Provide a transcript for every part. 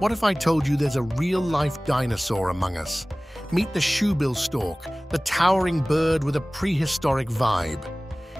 What if I told you there's a real-life dinosaur among us? Meet the shoebill stork, the towering bird with a prehistoric vibe.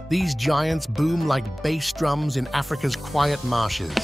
These giants boom like bass drums in Africa's quiet marshes,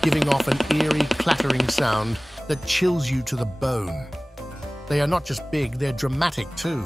giving off an eerie, clattering sound that chills you to the bone. They are not just big, they're dramatic too,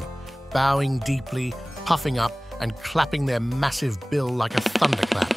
bowing deeply, puffing up, and clapping their massive bill like a thunderclap.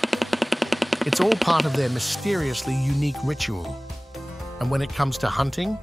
It's all part of their mysteriously unique ritual. And when it comes to hunting,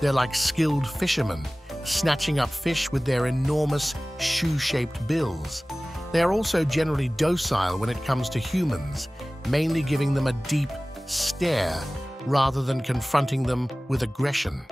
they're like skilled fishermen, snatching up fish with their enormous shoe-shaped bills. They are also generally docile when it comes to humans, mainly giving them a deep stare rather than confronting them with aggression.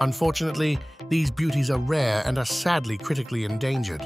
Unfortunately, these beauties are rare and are sadly critically endangered.